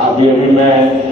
में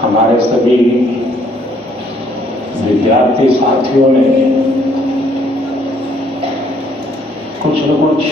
हमारे सभी विद्यार्थी साथियों ने कुछ न कुछ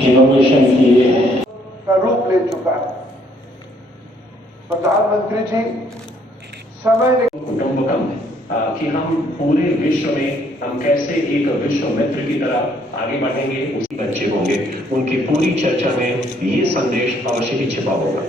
इनोवेशन किए हैं। का रूप ले चुका है। प्रधानमंत्री जी समय अ, कि हम पूरे विश्व में हम कैसे एक विश्व मित्र की तरह आगे बढ़ेंगे उसी बच्चे होंगे उनकी पूरी चर्चा में ये संदेश अवश्य ही छिपा होगा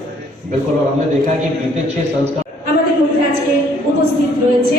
बिल्कुल और हमने देखा कि बीते छह संस्कार আমাদের মধ্যে আজকে উপস্থিত রয়েছে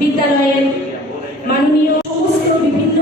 বিদ্যালয়ের মাননীয় সমস্ত বিভিন্ন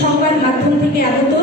সংবাদ মাধ্যম থেকে আগত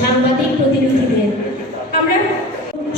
সাংবাদিক প্রতিনিধিদের আমরা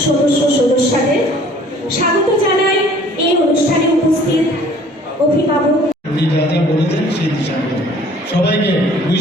সদস্য সদস্যদের স্বাগত জানাই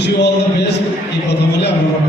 ইউ অল দ্য বেস্ট এই কথা বলে আমি আমার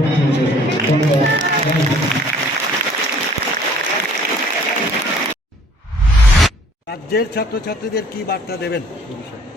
ধন্যবাদ Thank you. রাজ্যের ছাত্রছাত্রীদের কি বার্তা দেবেন?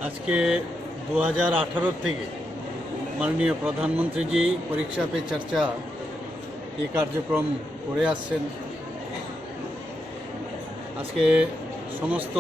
আজকে দু হাজার আঠারোর থেকে মাননীয় প্রধানমন্ত্রীজি পরীক্ষা পে চর্চা এই কার্যক্রম করে আসছেন। আজকে সমস্ত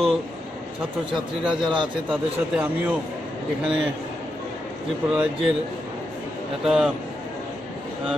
ছাত্রছাত্রীরা যারা আছে তাদের সাথে আমিও এখানে ত্রিপুরা রাজ্যের একটা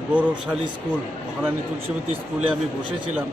গৌরবশালী স্কুল, মহারানী তুলসীবতী স্কুলে আমি বসেছিলাম।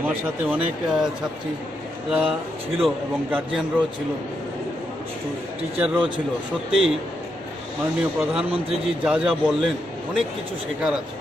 আমার সাথে অনেক ছাত্রীরা ছিল এবং গার্জিয়ানরাও ছিল টিচাররাও ছিল। সত্যিই মাননীয় প্রধানমন্ত্রীজি যা যা বললেন, অনেক কিছু শেখার আছে।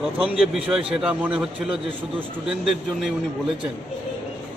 প্রথম যে বিষয় সেটা মনে হচ্ছিল যে শুধু স্টুডেন্টদের জন্যই উনি বলেছেন,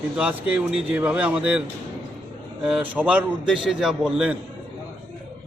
কিন্তু আজকে উনি যেভাবে আমাদের সবার উদ্দেশ্যে যা বললেন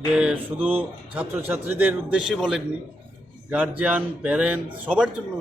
যে শুধু ছাত্রছাত্রীদের উদ্দেশ্যে বলেননি গার্জিয়ান প্যারেন্টস সবার জন্য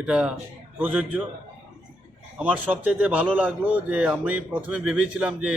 এটা প্রযোজ্য। আমার সবচাইতে ভালো লাগল যে আমি প্রথমে ভেবেছিলাম যে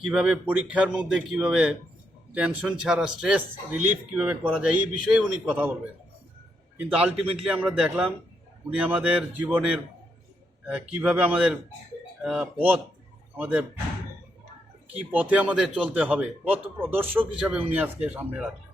কীভাবে পরীক্ষার মধ্যে কীভাবে টেনশন ছাড়া স্ট্রেস রিলিফ কীভাবে করা যায়, এই বিষয়ে উনি কথা বলবেন। কিন্তু আলটিমেটলি আমরা দেখলাম উনি আমাদের জীবনের কীভাবে আমাদের পথ, আমাদের কি পথে আমাদের চলতে হবে? পথ প্রদর্শক হিসাবে উনি আজকে সামনে রাখলেন।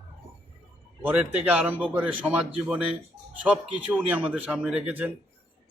ঘরের থেকে আরম্ভ করে সমাজ জীবনে সব কিছু উনি আমাদের সামনে রেখেছেন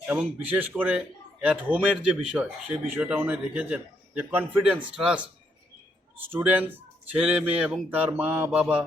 এবং বিশেষ করে অ্যাট হোমের যে বিষয়, সেই বিষয়টা উনি রেখেছেন যে কনফিডেন্স ট্রাস্ট স্টুডেন্টস ছেলে মেয়ে এবং তার মা, বাবা,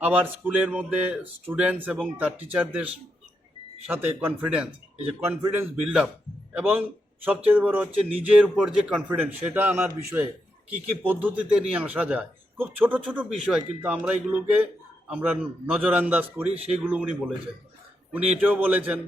আবার স্কুলের মধ্যে স্টুডেন্টস এবং তার টিচারদের সাথে কনফিডেন্স এই যে কনফিডেন্স বিল্ড আপ এবং সবচেয়ে বড় হচ্ছে নিজের উপর যে কনফিডেন্স সেটা আনার বিষয়ে কি কি পদ্ধতিতে নিয়ে আসা যায়। খুব ছোট ছোট বিষয়, কিন্তু আমরা এগুলোকে আমরা নজরান্দাজ করি, সেগুলো উনি বলেছেন। উনি এটাও বলেছেন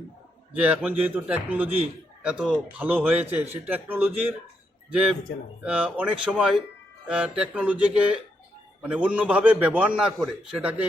যে এখন যেহেতু টেকনোলজি এত ভালো হয়েছে সেই টেকনোলজির যে অনেক সময় টেকনোলজিকে মানে অন্যভাবে ব্যবহার না করে, সেটাকে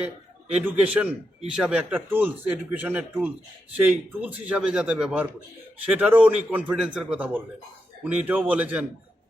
এডুকেশন হিসাবে একটা টুলস এডুকেশনের টুলস সেই টুলস হিসাবে যাতে ব্যবহার করি। সেটারও উনি কনফিডেন্সের কথা বললেন। উনি এটাও বলেছেন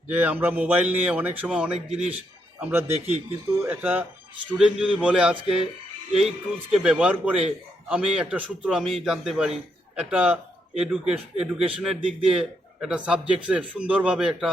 যে আমরা মোবাইল নিয়ে অনেক সময় অনেক জিনিস আমরা দেখি, কিন্তু একটা স্টুডেন্ট যদি বলে আজকে এই টুলসকে ব্যবহার করে আমি একটা সূত্র আমি জানতে পারি, একটা এডুকেশন এডুকেশনের দিক দিয়ে একটা সাবজেক্টসের সুন্দরভাবে একটা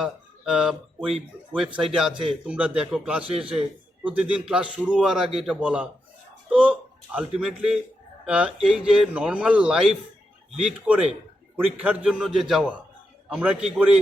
ওই ওয়েবসাইটে আছে, তোমরা দেখো ক্লাসে এসে প্রতিদিন ক্লাস শুরু হওয়ার আগে এটা বলা। তো আলটিমেটলি এই যে নর্মাল লাইফ লিড করে পরীক্ষার জন্য যে যাওয়া, আমরা কি করি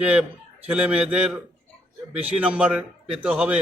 যে ছেলে মেয়েদের বেশি নাম্বার পেতে হবে।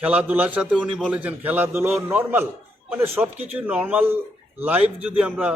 খেলাধুলার সাথে উনি বলেছেন, খেলাধুলো নর্মাল মানে সব কিছুই নর্মাল লাইফ যদি আমরা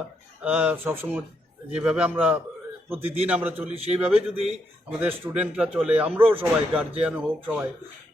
সবসময় যেভাবে আমরা প্রতিদিন আমরা চলি, সেইভাবে যদি আমাদের স্টুডেন্টরা চলে, আমরাও সবাই গার্জিয়ান হোক সবাই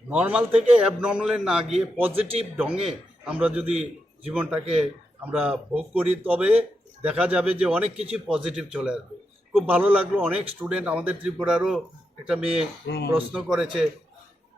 নর্মাল থেকে অ্যাবনর্মালে না গিয়ে পজিটিভ ঢঙে আমরা যদি জীবনটাকে আমরা ভোগ করি, তবে দেখা যাবে যে অনেক কিছু পজিটিভ চলে আসবে। খুব ভালো লাগল, অনেক স্টুডেন্ট আমাদের ত্রিপুরারও একটা মেয়ে প্রশ্ন করেছে।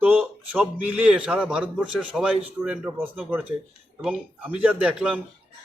তো সব মিলিয়ে সারা ভারতবর্ষের সবাই স্টুডেন্টরা প্রশ্ন করেছে। এবং আমি যা দেখলাম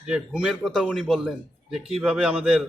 যে ঘুমের কথা উনি বললেন যে কীভাবে আমাদের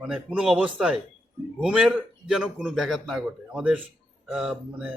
মানে কোনো অবস্থায় ঘুমের যেন কোনো ব্যাঘাত না ঘটে। আমাদের মানে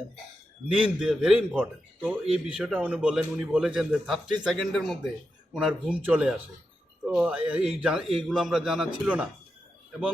নিন্দ ভেরি ইম্পর্টেন্ট তো এই বিষয়টা উনি বললেন উনি বলেছেন যে থার্টি সেকেন্ডের মধ্যে ওনার ঘুম চলে আসে। তো এই এইগুলো আমরা জানা ছিল না। এবং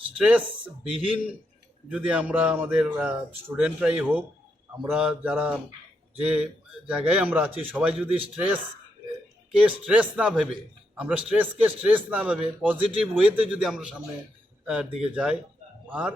স্ট্রেসবিহীন যদি আমরা আমাদের স্টুডেন্টরাই হোক, আমরা যারা যে জায়গায় আমরা আছি, সবাই যদি স্ট্রেস কে স্ট্রেস না ভেবে, আমরা স্ট্রেসকে স্ট্রেস না ভেবে পজিটিভ ওয়েতে যদি আমরা সামনে দিকে যাই, আর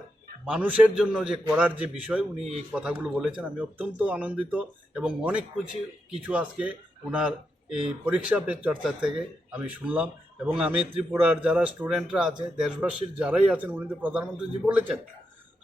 মানুষের জন্য যে করার যে বিষয়, উনি এই কথাগুলো বলেছেন, আমি অত্যন্ত আনন্দিত এবং অনেক কিছু কিছু আজকে ওনার এই পরীক্ষা পে চর্চা থেকে আমি শুনলাম এবং আমি ত্রিপুরার যারা স্টুডেন্টরা আছে, দেশবাসীর যারাই আছেন, উনি তো প্রধানমন্ত্রীজি বলেছেন।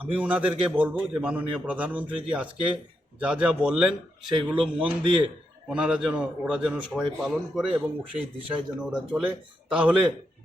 আমি ওনাদেরকে বলব যে মাননীয় প্রধানমন্ত্রী প্রধানমন্ত্রীজি আজকে যা যা বললেন সেগুলো মন দিয়ে ওনারা যেন ওরা যেন সবাই পালন করে এবং সেই দিশায় যেন ওরা চলে তাহলে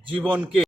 জীবনকে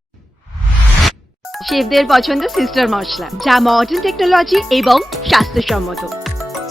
শেফদের পছন্দ সিস্টার মশলা যা মডার্ন টেকনোলজি এবং স্বাস্থ্যসম্মত।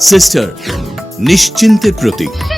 সিস্টার নিশ্চিন্তের প্রতীক।